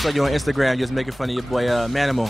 saw you on Instagram. you just making fun of your boy uh, Manimal.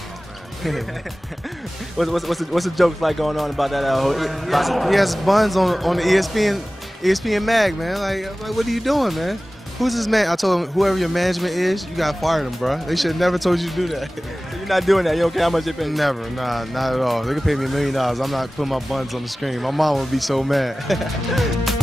what's, what's, what's, the, what's the jokes like going on about that? Uh, He has, he has buns on on the ESPN ESPN mag, man. Like, like, what are you doing, man? Who's this man? I told him, whoever your management is, you gotta fire them, bro. They should have never told you to do that. you're not doing that. You don't care how much they pay. never, nah, not at all. They could pay me a million dollars. I'm not putting my buns on the screen. My mom would be so mad.